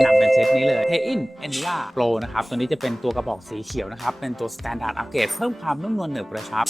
นะนำเป็นเซตนี้เลย h e i n e n d i a Pro นะครับ ตัวนี้จะเป็นตัวกระบอกสีเขียวนะครับ เป็นตัว Standard Upgrade เพิ่มความนุ่มนวลเหนือกระชับ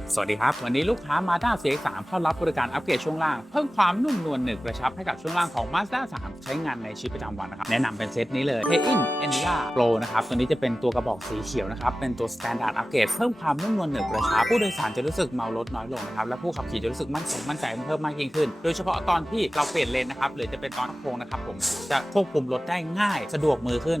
สวัสดีครับ วันนี้ลูกค้า Mazda CX-3 เข้ารับบริการอัปเกรดช่วงล่าง เพิ่มความนุ่มนวลหนึบกระชับให้กับช่วงล่างของ Mazda 3 ใช้งานในชีวิตประจำวันนะครับแนะนำเป็นเซตนี้เลย h e i n e n d i a Pro นะครับตัวนี้จะเป็นตัวกระบอกสีเขียวนะครับ เป็นตัว Standard Upgrade เพิ่มความนุ่มนวลหนึบกระชับ ผู้โดยสารจะรู้สึกเมารถน้อยลงนะครับและผู้ขับขี่จะรู้สึกมั่นคงมั่นใจเพิ่มมากยิ่งขึ้น โดยเฉพาะตอนที่เราเปลี่ยนเลนนะครับหรือจะเป็นตอนโค้งนะครับผมจะควบคุมรถได้ง่าย สะดวกมือขึ้น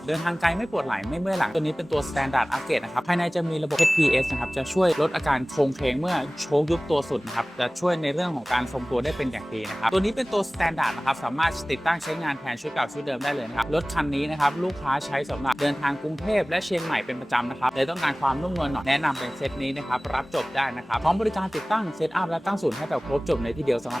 เดินทางไกลไม่ปวดไหล่ไม่เมื่อยหลังตัวนี้เป็นตัว Standard Upgrade นะครับภายในจะมีระบบ HPS นะครับจะช่วยลดอาการโครงเคลงเมื่อโชคยุบตัวสุดนะครับจะช่วยในเรื่องของการทรงตัวได้เป็นอย่างดีนะครับตัวนี้เป็นตัว Standard นะครับสามารถติดตั้งใช้งานแทนชุดเก่าชุดเดิมได้เลยนะครับรถคันนี้นะครับลูกค้าใช้สำหรับเดินทางกรุงเทพและเชียงใหม่เป็นประจำนะครับเลยต้องการความนุ่มนวลหน่อยแนะนำเป็นเซตนี้นะครับรับจบได้นะครับพร้อมบริการติดตั้งเซตอัพและตั้งศูนย์ให้แบบครบจบในที่เดียวสำหรับ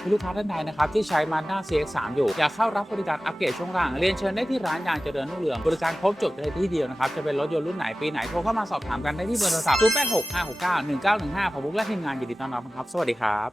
พี่ลูกค้าท่านใดนะครับที่ใช้ Mazda CX-3 อยู่อยากเข้ารับบริการอัปเกรดช่วงล่างเรียนเชิญได้ที่ร้านยางเจริญรุ่งเรืองบริการครบจบในที่เดียวนะครับจะเป็นรถยนต์รุ่นไหนปีไหนโทรเข้ามาสอบถามกันได้ที่เบอร์โทรศัพท์0865691915ผมกและทีมงานยินดีต้อนรับครับ สวัสดีครับ